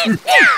Yeah!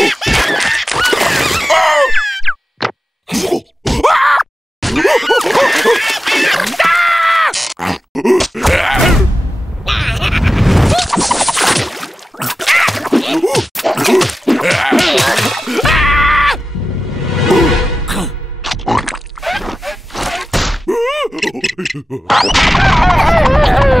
Ha ha ha ha ha!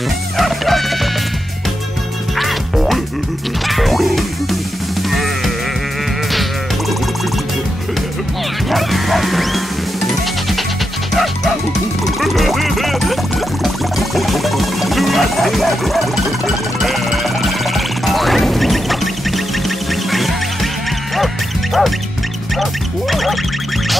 Yeah.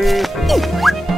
Later.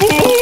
Ooh.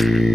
Yeah.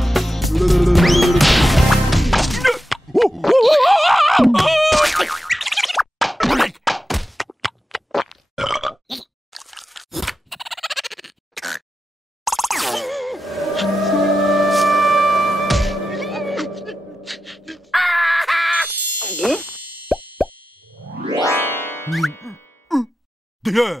yeah.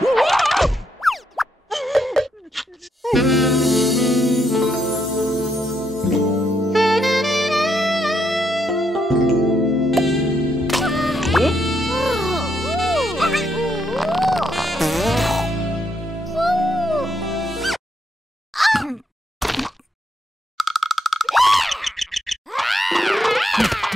Woo!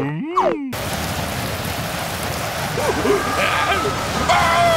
Mm.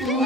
Ooh.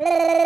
Blah.